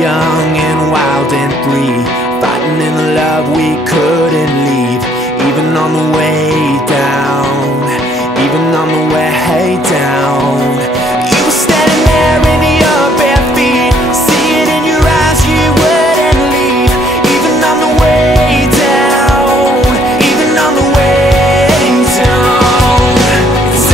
young and wild and free Fighting in the love we couldn't leave. Even on the way down Even on the way down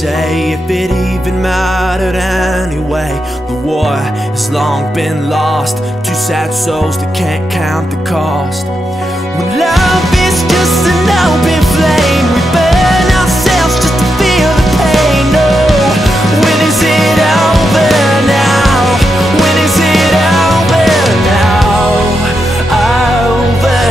say if it even mattered anyway. The war has long been lost. Two sad souls that can't count.